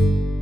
you